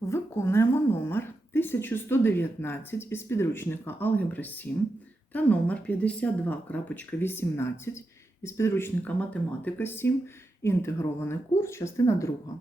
Виконуємо номер 1119 із підручника Алгебра 7 та номер 52.18 із підручника Математика 7, інтегрований курс, частина 2.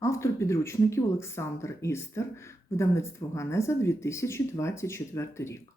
Автор підручників Олександр Істер, видавництво Ганеза 2024 рік.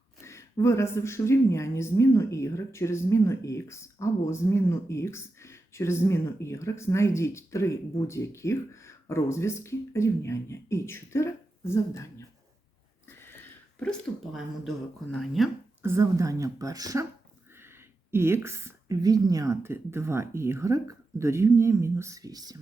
Виразивши в рівнянні зміну y через зміну x або зміну x через зміну y, знайдіть три будь-яких розв'язки рівняння і 4 завдання. Приступаємо до виконання. Завдання перше. Х відняти 2y дорівнює мінус 8.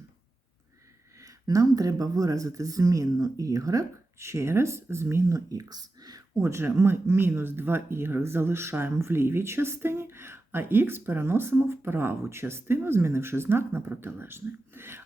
Нам треба виразити змінну y через змінну х. Отже, ми мінус 2y залишаємо в лівій частині, а х переносимо в праву частину, змінивши знак на протилежний.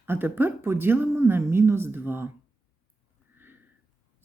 А тепер поділимо на мінус 2.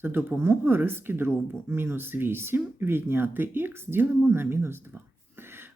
За допомогою риски дробу. Мінус 8 відняти х ділимо на мінус 2.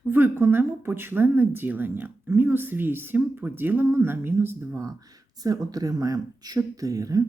Виконаємо почленне ділення. Мінус 8 поділимо на мінус 2. Це отримаємо 4.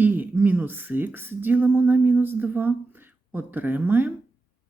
І мінус х ділимо на мінус 2, отримаємо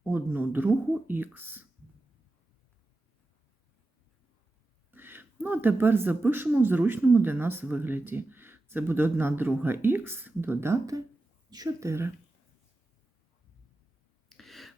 1 другу х. Ну, а тепер запишемо в зручному для нас вигляді. Це буде 1 друга х додати 4.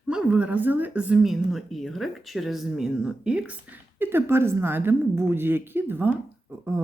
Ми виразили змінну y через змінну х, і тепер знайдемо будь-які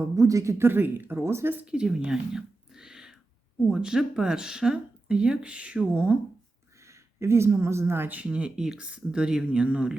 будь-які три розв'язки рівняння. Отже, перше, якщо візьмемо значення х дорівнює 0,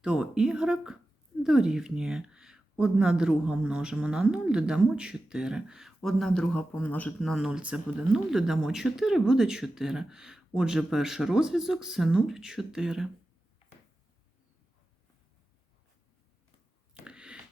то y дорівнює 1 друга множимо на 0, додамо 4. 1 друга помножити на 0 це буде 0, додамо 4, буде 4. Отже, перший розв'язок це 0, 4.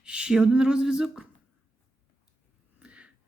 Ще один розв'язок.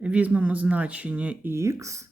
Візьмемо значення х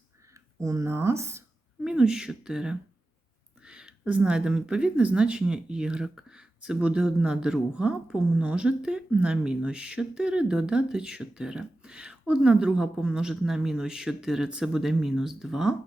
у нас мінус 4. Знайдемо відповідне значення y. Це буде 1 друга помножити на мінус 4, додати 4. 1 друга помножити на мінус 4 це буде мінус 2.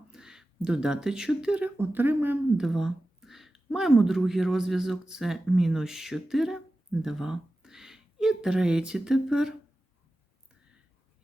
Додати 4, отримаємо 2. Маємо другий розв'язок це мінус 4, 2. І третій тепер.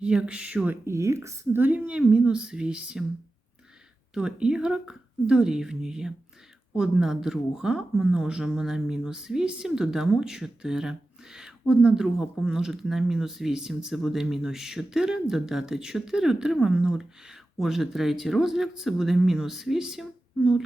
Якщо х дорівнює мінус 8, то y дорівнює 1 друга множимо на мінус 8, додамо 4. 1 друга помножити на мінус 8 це буде мінус 4, додати 4, отримаємо 0. Отже, третій розв'язок це буде мінус 8, 0.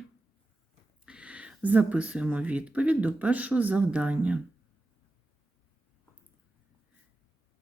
Записуємо відповідь до першого завдання.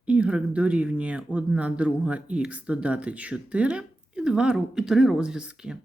Y дорівнює 1 друга х додати 4 і 2, і 3 розв'язки.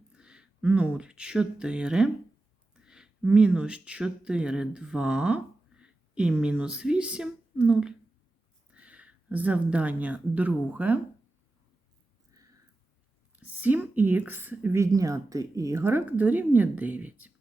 0, 4, мінус 4, 2 і мінус 8, 0. Завдання друге. 7х відняти y дорівнює 9.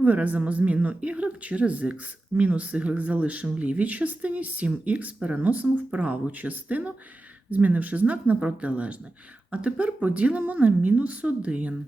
Виразимо змінну y через х. Мінус y залишимо в лівій частині, 7х переносимо в праву частину, змінивши знак на протилежний. А тепер поділимо на мінус 1.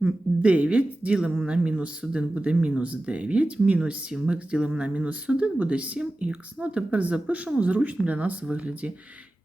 9 ділимо на мінус 1 буде мінус 9, мінус 7 х ділимо на мінус 1 буде 7х. Ну, а тепер запишемо зручно для нас вигляді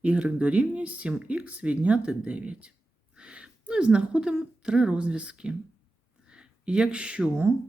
y дорівнює 7х відняти 9. Ну і знаходимо три розв'язки. Якщо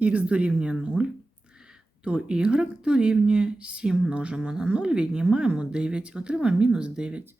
х дорівнює 0, то y дорівнює 7 множимо на 0, віднімаємо 9, отримаємо мінус 9.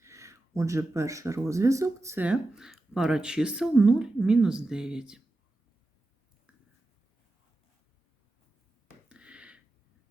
Отже, перший розв'язок це пара чисел 0 мінус 9.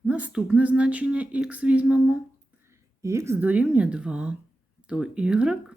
Наступне значення х візьмемо. х дорівнює 2, то y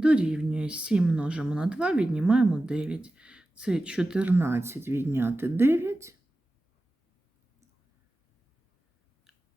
дорівнює 7 множимо на 2, віднімаємо 9. Це 14 відняти 9.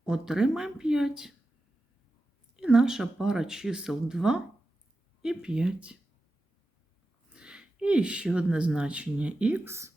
Отримаємо 5. І наша пара чисел 2 і 5. І ще одне значення х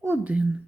1.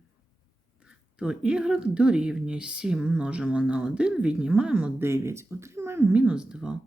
То y дорівнює 7 множимо на 1, віднімаємо 9, отримаємо мінус 2.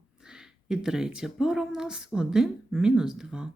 І третя пара у нас 1 мінус 2.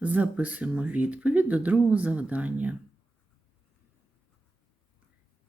Записуємо відповідь до другого завдання.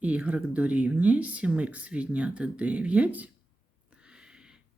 Y дорівнює 7х відняти 9.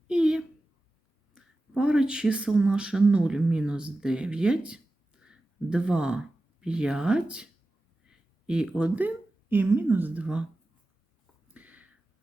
І пара чисел наша 0 мінус 9, 2, 5 і 1 і мінус 2.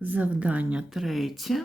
Завдання третє.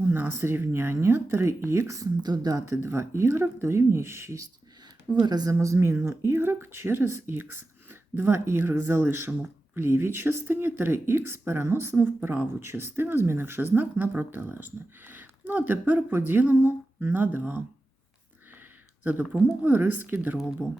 У нас рівняння 3х додати 2y дорівнює 6. Виразимо змінну y через х. 2y залишимо в лівій частині, 3х переносимо в праву частину, змінивши знак на протилежний. Ну, а тепер поділимо на 2 за допомогою риски дробу.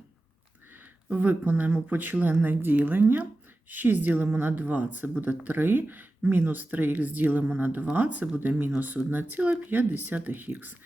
Виконаємо почленне ділення. 6 ділимо на 2, це буде 3. Мінус 3х ділимо на 2, це буде мінус 1,5х.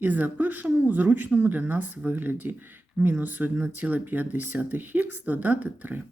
І запишемо у зручному для нас вигляді мінус 1,5х додати 3.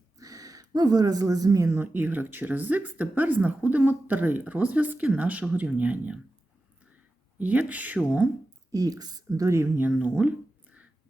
Ми виразили змінну y через х, тепер знаходимо три розв'язки нашого рівняння. Якщо х дорівнює 0,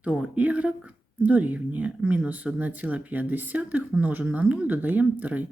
то y дорівнює мінус 1,5 множимо на 0, додаємо 3.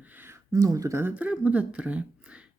0 додати 3 буде 3.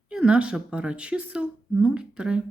І наша пара чисел 0, 3.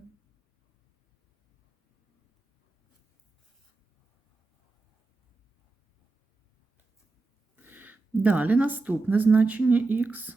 Далі наступне значення х.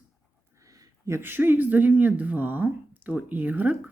Якщо х дорівнює 2, то y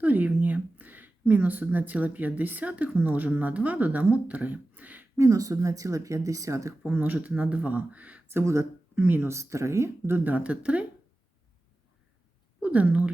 дорівнює мінус 1,5 множимо на 2, додамо 3. Мінус 1,5 помножити на 2, це буде мінус 3, додати 3 буде 0.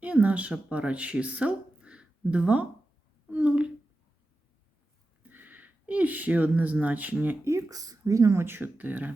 І наша пара чисел 2, 0. І ще одне значення х, візьмемо 4.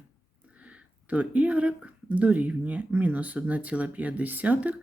То y дорівнює мінус 1,5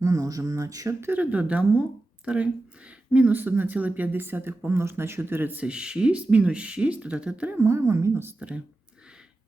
множимо на 4, додамо 3. Мінус 1,5 помножити на 4 це 6, мінус 6, додати 3, маємо мінус 3.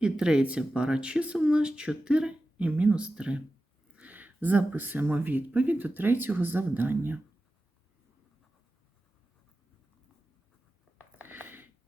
І третя пара чисел у нас 4 і мінус 3. Записуємо відповідь до третього завдання.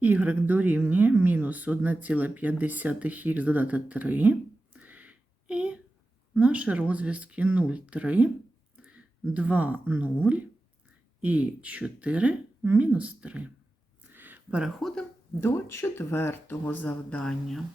Y дорівнює мінус 1,5х додати 3. І наші розв'язки 0, 3, 2, 0 і 4 мінус 3. Переходимо до четвертого завдання.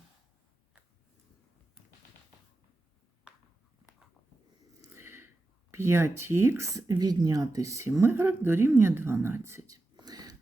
П'ять х відняти 7y дорівнює 12.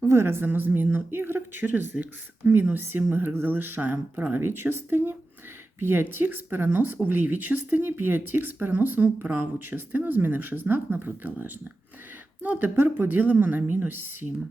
Виразимо змінну y через х. Мінус 7y залишаємо в правій частині. 5х перенос у лівій частині, 5х переносимо в праву частину, змінивши знак на протилежне. Ну, а тепер поділимо на мінус 7.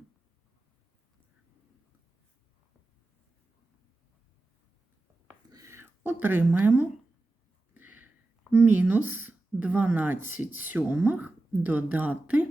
Отримаємо мінус 12 сьомих додати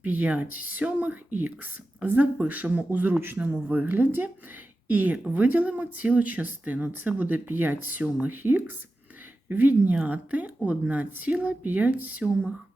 5 сьомих х. Запишемо у зручному вигляді і виділимо цілу частину. Це буде 5 сьомих х відняти 1,5 сьомих.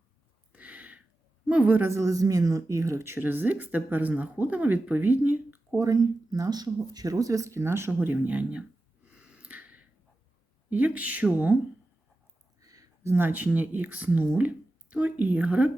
Ми виразили змінну y через х, тепер знаходимо відповідні корені нашого чи розв'язки нашого рівняння. Якщо значення х 0, то y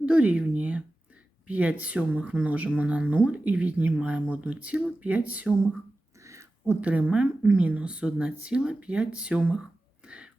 дорівнює 5 сьомих множимо на 0 і віднімаємо 1,5 сьомих. Отримаємо мінус 1,5 сьомих.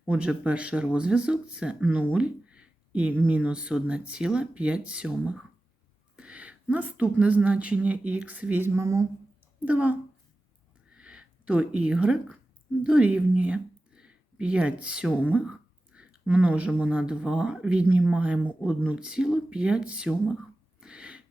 Отже, перший розв'язок це 0 і мінус 1,5 сьомих. Наступне значення х візьмемо 2. То y дорівнює 5 сьомих множимо на 2, віднімаємо 1,5 сьомих.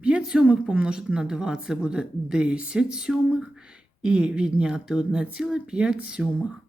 5 сьомих помножити на 2 це буде 10 сьомих і відняти 1,5 сьомих.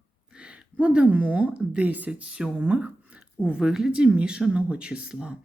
Подамо 10 сьомих у вигляді мішаного числа.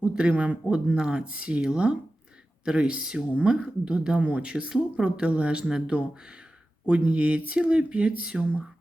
Отримаємо 1 ціла 3 сьомих, додамо число протилежне до 1,5 сьомих.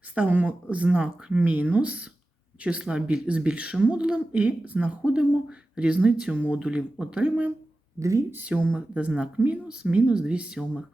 Ставимо знак мінус числа з більшим модулем і знаходимо різницю модулів. Отримаємо 2 сьомих, де знак мінус, мінус 2 сьомих.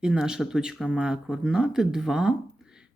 І наша точка має координати 2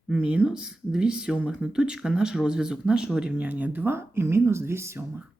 мінус 2 сьомих. Ну, точка наш розв'язок нашого рівняння 2 і мінус 2 сьомих.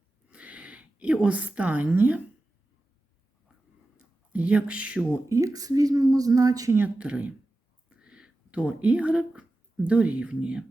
І останнє, якщо х візьмемо значення 3, то y дорівнює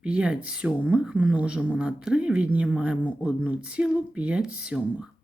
5 сьомих множимо на 3, віднімаємо 1,5 сьомих.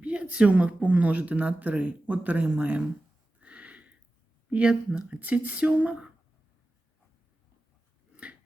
5 сьомих помножити на 3 отримаємо 15 сьомих.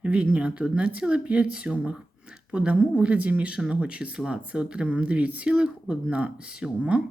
Відняти 1,5 сьомих. Подамо у вигляді мішаного числа. Це отримаємо 2,1 сьома.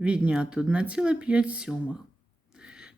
Відняти 1,5 сьомих.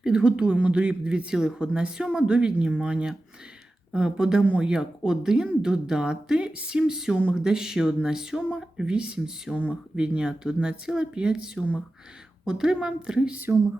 Підготуємо дріб 2,1 сьома до віднімання. Е, Подамо як 1 додати 7 сьомих, де ще 1 сьома, 8 сьомих. Відняти 1,5 сьомих. Отримаємо 3 сьомих.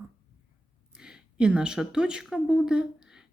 І наша точка буде,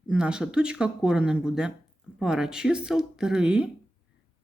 наша точка коренем буде пара чисел 3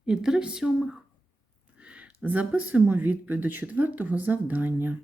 і 3 сьомих. Записуємо відповідь до четвертого завдання.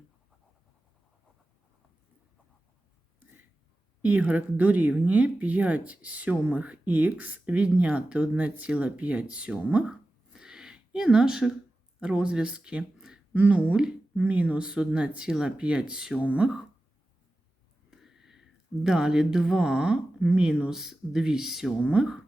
Y дорівнює 5 сьомих х відняти 1,5 сьомих. І наші розв'язки 0 мінус 1,5 сьомих. Далі 2 мінус 2 сьомих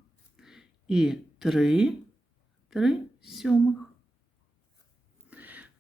і 3, 3 сьомих.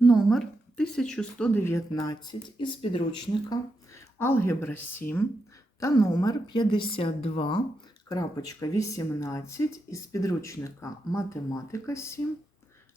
Номер 1119 із підручника Алгебра 7 та номер 52.18 із підручника Математика 7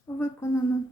виконано.